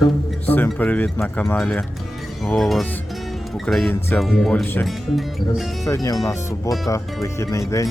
Всім привіт на каналі Голос Українця в Польщі. Сьогодні у нас субота, вихідний день.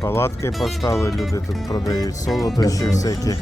Палатки поставили, люди тут продають солодощі, всякі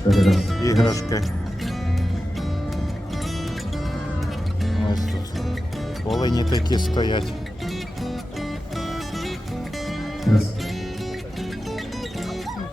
іграшки. Ось тут олені такі стоять.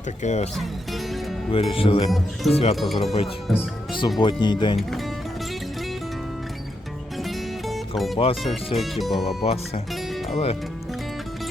Таке ось вирішили свято зробити в суботній день. Ковбаси всякі, балабаси. Але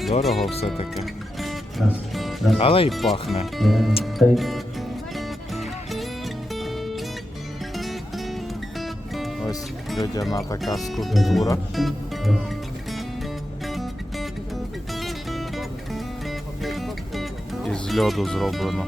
дорого все-таки. Але й пахне. Ось людяна така скульптура. Із льоду зроблено.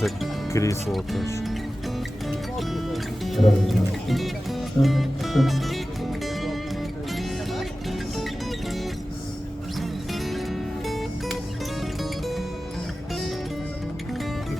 Це крісло теж.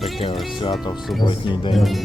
Таке ось свято в суботній день.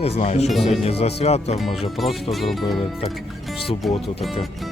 Не знаю, що сьогодні за свято, може просто зробили так в суботу таке.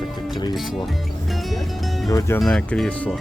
Таке крісло. Людяне крісло.